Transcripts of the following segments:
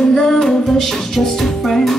a lover, she's just a friend.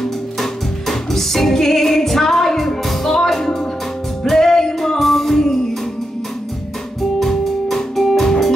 I'm sick and tired for you to blame on me.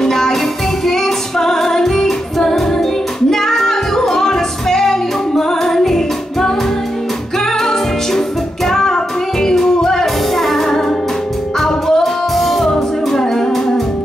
Now you think it's funny, funny. Now you wanna spend your money, money. Girls, but you forgot when you were down. I was around.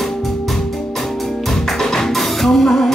Come on,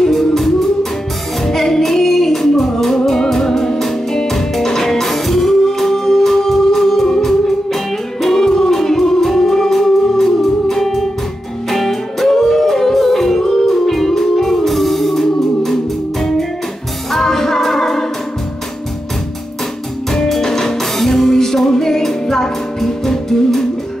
like people do.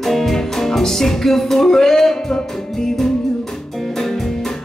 I'm sick of forever believing you.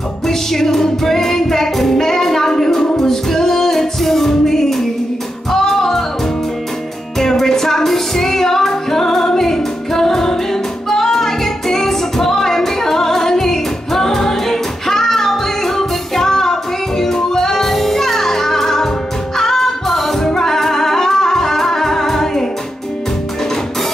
I wish you would bring back the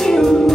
you.